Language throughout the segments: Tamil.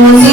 música.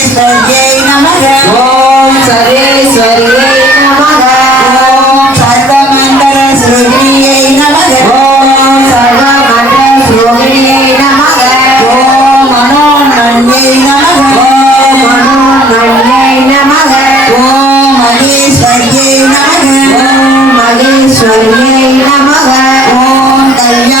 olha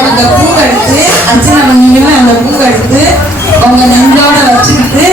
அந்த பூவை எடுத்து அர்ச்சனை பண்ணிக்கணும் அந்த பூவை எடுத்து உங்க நண்போட வச்சுக்கிட்டு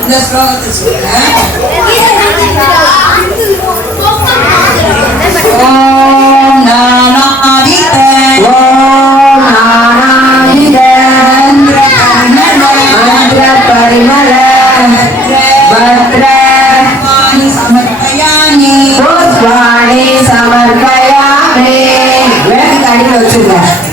இந்த ஸ்லோகத்தை சொல்லுங்க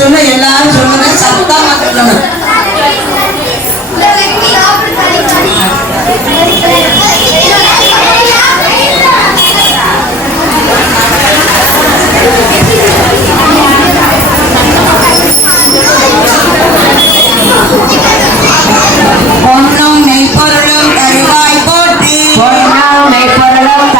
சொன்ன எல்லாரும்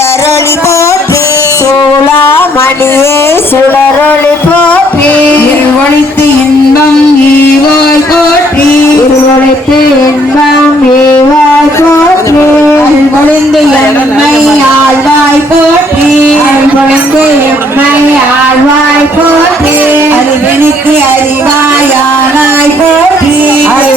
சுடரொளி போற்றி. சோழாமணியே சுடரொளி போற்றி. ஒளி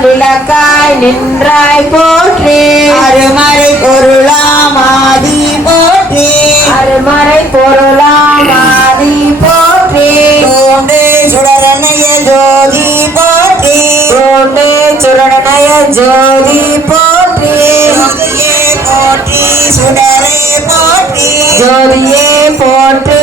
விளக்காய் நின்றாய் போற்றி. அருமறை பொருளாம் ஆதி போற்றி. அருமறை பொருளாம் ஆதி போற்றி. தோன்றே சுடரணைய ஜோதி போற்றி. தோன்றே சுடரணைய ஜோதி போற்றி. ஜோதியே போற்றி சுடரே போற்றி. ஜோதியே போற்றி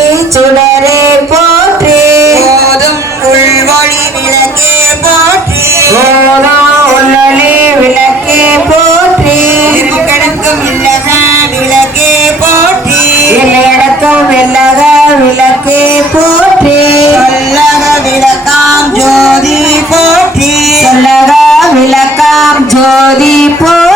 சுடரே போற்றி. போதும் உள்வழி விளக்கே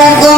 Hong Kong.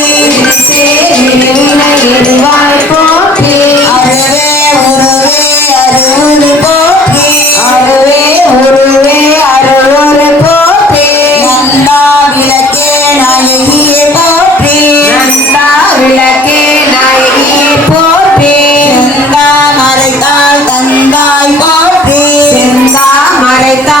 போற்றி செந்தா மறைத்தா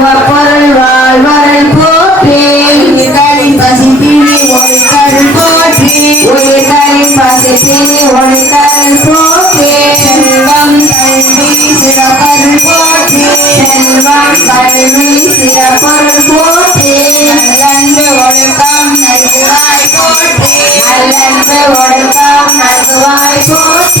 நல்லன்பு ஒழுக்கம் நல்குவாய் போற்றி